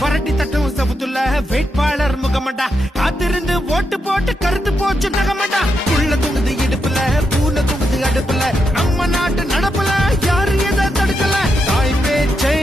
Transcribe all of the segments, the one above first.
வரட்டி தட்டும் செவுத்துல வேட்பாளர் முகமண்டா. காத்திருந்து ஓட்டு போட்டு கருத்து போச்சு நகமண்டா. புள்ள தூங்குது இடுப்புல பூல தூங்குது அடுப்புல. நம்ம நாட்டு நடப்புல யாரு எதை தடுக்கல? தாய் பேச்சை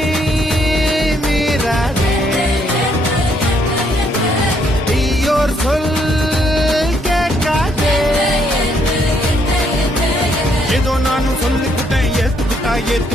மீறாதே. தீயோர் சொல் கேட்காதே. ஏதோ நானும் சொல்லிக்கிட்டேன் ஏத்துக்கிட்டா ஏத்து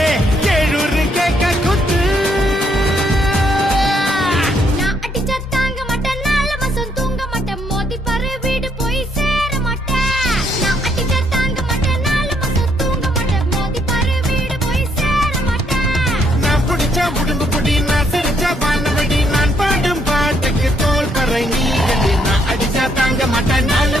போய் சேர மாட்டேன். நான் பிடிச்ச உடும்பு புடி நான் சிரிச்ச வானவடி நான் பாடும் பாட்டுக்கு தோல் பறை நீ கட்டி நான் அடிச்சா தாங்க மாட்டேன் நாலு